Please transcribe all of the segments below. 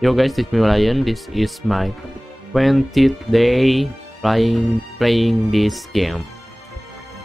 Yo guys, this is me Lion. This is my 20th day playing playing this game.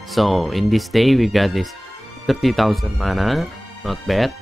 So in this day we got this 30,000 mana, not bad.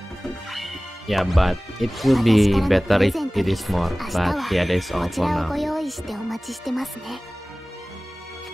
Yeah, but it will be better if it is more. But yeah, that's all for now.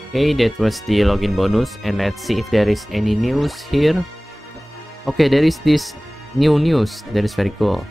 Okay, that was the login bonus and let's see if there is any news here. Okay, there is this new news. That is very cool.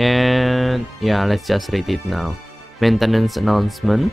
And yeah, let's just read it now. Maintenance announcement.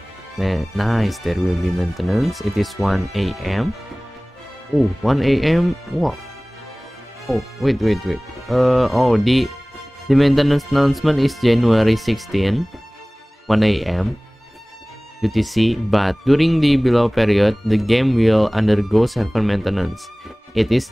Nice, there will be maintenance. It is 1 a.m. Oh, 1 a.m. what Oh, wait, wait, wait. Uh, oh, the the maintenance announcement is January 16, 1 a.m. UTC, but during the below period, the game will undergo server maintenance. It is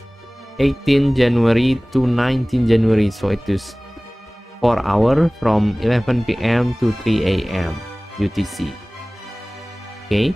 18 January to 19 January, so it is 4 hour from 11 p.m. to 3 a.m. UTC. Okay,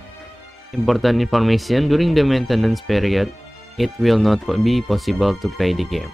important information during the maintenance period, it will not be possible to play the game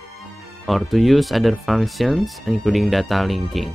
or to use other functions, including data linking.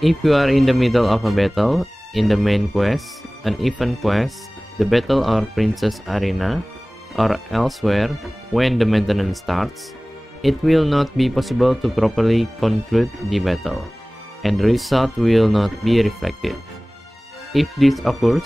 If you are in the middle of a battle, in the main quest, an event quest, the battle or princess arena, or elsewhere when the maintenance starts, it will not be possible to properly conclude the battle, and the result will not be reflected. If this occurs,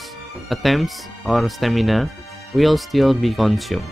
attempts or stamina will still be consumed.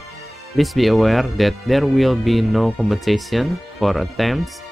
Please be aware that there will be no compensation for attempts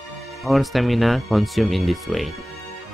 or stamina consumed in this way.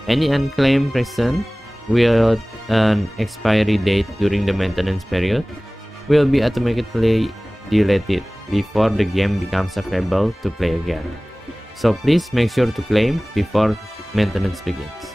Any unclaimed present with uh, an expiry date during the maintenance period will be automatically deleted before the game becomes available to play again. So please make sure to claim before maintenance begins.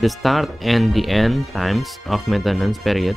The start and the end times of maintenance period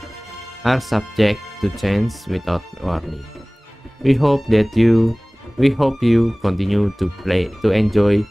are subject to change without warning. We hope that you we hope you continue to play to enjoy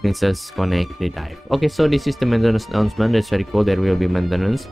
Princess Connect Redive. Okay, so this is the maintenance announcement. That's very cool. There will be maintenance,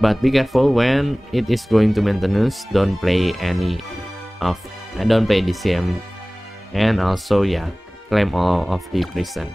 but be careful when it is going to maintenance. Don't play any of and don't play DCM and also yeah claim all of the prison.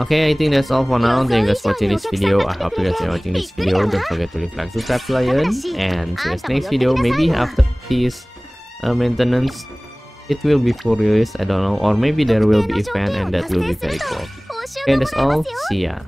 Okay I think that's all for now. Thank you guys for watching this video. I hope you guys are watching this video. Don't forget to leave like subscribe lion. And see us next video. Maybe after this uh, maintenance it will be full release. I don't know. Or maybe there will be event and that will be very cool. Okay that's all. See ya.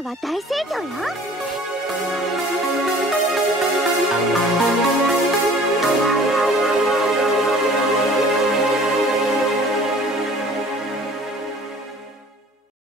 ーは大盛況よ。